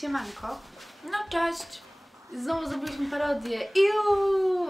Siemanko. No cześć! Znowu zrobiliśmy parodię. Iu!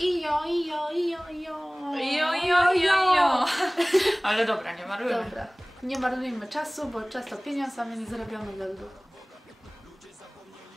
Ijo, ijo, ijo, ijo. Jo, jo, jo, jo. Ale dobra, nie marujmy. Dobra. Nie marnujmy czasu, bo czas to pieniądz, a my nie zarabiamy goldu.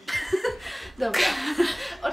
Dobra.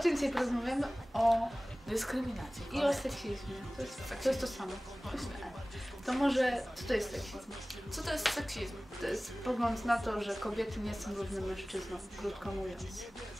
Czym dzisiaj porozmawiamy? O Dyskryminacji. i o seksizmie. To jest to, jest to samo. To może, co to jest seksizm? Co to jest seksizm? To jest pogląd na to, że kobiety nie są równym mężczyznom, krótko mówiąc.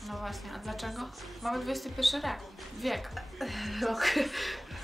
No właśnie, a dlaczego? Mamy XXI wiek. Wiek. Rok.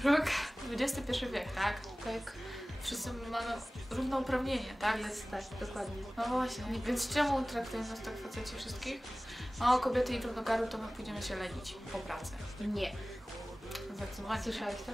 Rok XXI wiek, tak? Tak, Wszyscy mamy równouprawnienie, tak? jest tak, dokładnie. No właśnie, więc czemu traktują nas tak faceci wszystkich? O, kobiety idą do garu, to my pójdziemy się lenić po pracy. Nie. Zdecydowanie. Słyszałeś to?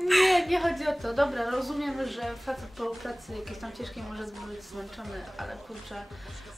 nie, nie chodzi o to. Dobra, rozumiemy, że facet po pracy jakiejś tam ciężkiej może być zmęczony, ale kurczę,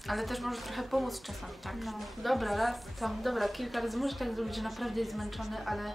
Ale też może trochę pomóc czasami, tak? no dobra, raz tam, dobra, kilka razy może tak zrobić, że naprawdę jest zmęczony, ale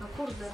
no kurde,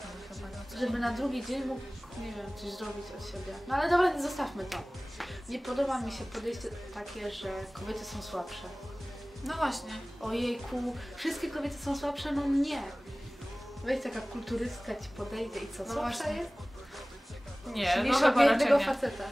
No, chyba no żeby na drugi dzień mógł, nie wiem, coś zrobić od siebie. No ale dobra, zostawmy to. Nie podoba mi się podejście takie, że kobiety są słabsze. No właśnie. Ojejku, wszystkie kobiety są słabsze? No nie. Weź taka kulturystka ci podejdzie i co, No słabsza właśnie. jest? Nie, no Silniejsza chyba raczej biednego nie. faceta.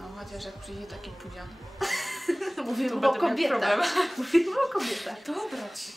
No chociaż jak przyjdzie taki pudzian. Mówimy o kobietach. Mówimy o kobietach. Dobra ci.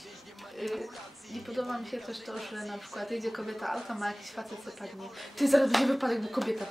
Y, Nie podoba mi się też to, że na przykład jedzie kobieta auto, ma jakiś facet, co padnie. Ty zaraz będzie wypadek, bo kobieta.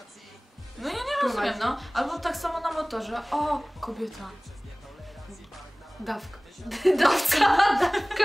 No ja nie Prowadzi. rozumiem, no. Albo tak samo na motorze. O, kobieta. Dawka. Dawca. Dawka.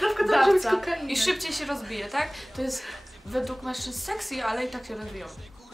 Dawka to może być Dawca. kokaina. I szybciej się rozbije, tak? To jest według mężczyzn sexy, ale i tak się rozbiją.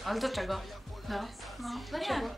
Ale do czego? No. No, Dlaczego? nie.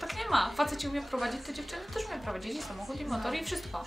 Tak nie ma. Faceci umie prowadzić, to dziewczyny też umie prowadzić i samochód, i motor, i wszystko.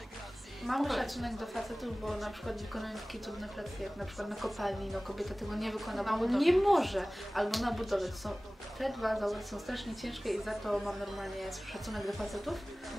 Mamy szacunek do facetów, bo na przykład wykonują takie trudne prace, jak na przykład na kopalni, no kobieta tego nie wykona, Na bo nie może, albo na budowie. Są, te dwa zawody są strasznie ciężkie i za to mam normalnie szacunek do facetów,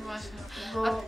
Właśnie. bo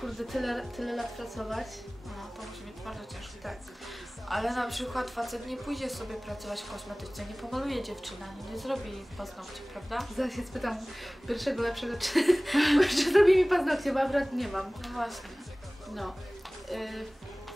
kurde, tyle, tyle lat pracować, No, to musi być bardzo ciężkie. tak. Ale na przykład facet nie pójdzie sobie pracować w kosmetyczce, nie pomaluje dziewczyna, nie, zrobi jej paznokci, prawda? Zaraz się spytam pierwszego lepszego, czy jeszcze zrobi mi paznokcie, bo akurat nie mam. No właśnie. No. Y,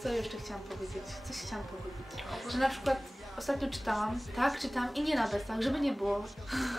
co jeszcze chciałam powiedzieć? Coś chciałam powiedzieć. Że na przykład ostatnio czytałam, tak, czytałam i nie na bestach, żeby nie było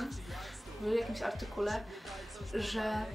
w jakimś artykule, że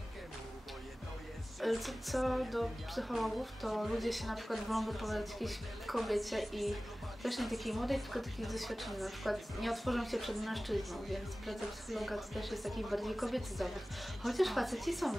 y, co, co do psychologów, to ludzie się na przykład wolą wypowiadać jakiejś kobiecie i też nie takiej młodej, tylko takiej doświadczonej. Na przykład nie otworzą się przed mężczyzną, więc praca psychologa to też jest taki bardziej kobiecy zawód. Chociaż faceci są,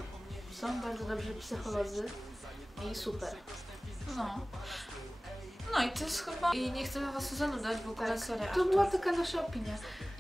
są bardzo dobrzy psycholodzy i super. No. No i to jest chyba... I nie chcemy was zanudzać, ogóle Tak, sorry, to była taka nasza opinia.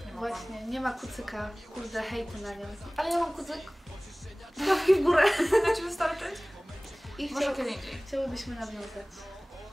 Nie. Właśnie, nie ma kucyka, kurde, hejty na nią. Ale ja mam kucyk. Łapki w górę. Mogę ci wystarczyć? I Może kiedy indziej. chciałybyśmy nawiązać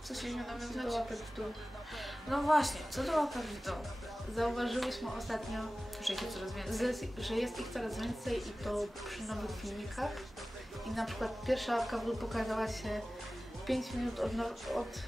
Co się nie do nawiązać? łapek w dół. No właśnie, co do łapek w dół? Zauważyłyśmy ostatnio, Że ich jest coraz więcej. że, że jest ich coraz więcej i to przy nowych filmikach. I na przykład pierwsza łapka w pokazała się 5 minut od, od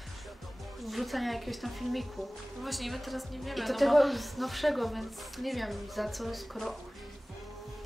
wrzucania jakiegoś tam filmiku. No właśnie, my teraz nie wiemy, I to no tego bo... z nowszego, więc nie wiem za co, skoro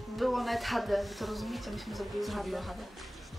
było nawet HD, to rozumiecie, myśmy zrobili Zrobiła HD. HD.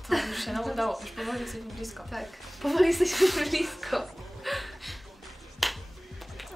To już się nam udało, już powoli jesteśmy blisko. Tak, powoli jesteśmy blisko.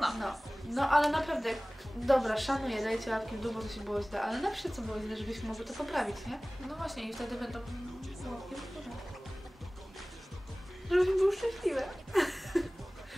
No. No, no ale naprawdę, dobra, szanuję, dajcie łapki w dół, bo to się było źle, ale napiszcie co było źle, żebyśmy mogli to poprawić, nie? No właśnie, i wtedy będą łapki w górę. Żebyśmy były szczęśliwe.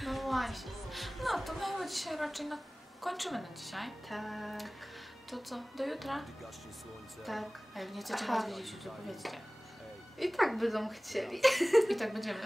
No właśnie. No to my chyba dzisiaj raczej na... kończymy na dzisiaj. Tak, To co, do jutra? tak. A jak nie chcecie Aha. nas widzieć jutro, powiedzcie. I tak będą chcieli. I tak będziemy.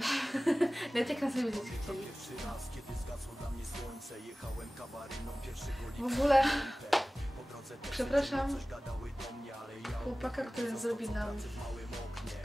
Nawet jak nas nie będziecie chcieli. W ogóle, przepraszam chłopaka, który zrobi nam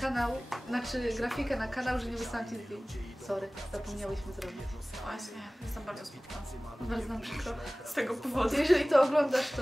kanał, znaczy grafikę na kanał, że nie wysłałam Ci zdjęć. Sorry, zapomniałyśmy zrobić. Właśnie, jestem bardzo smutna. Bardzo nam przykro. Z tego powodu. Jeżeli to oglądasz, to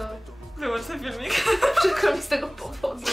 Wyłącz ten filmik. przykro mi z tego powodu.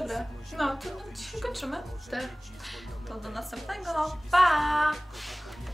Dobra, No, to dzisiaj kończymy. tak. To do następnego. Pa!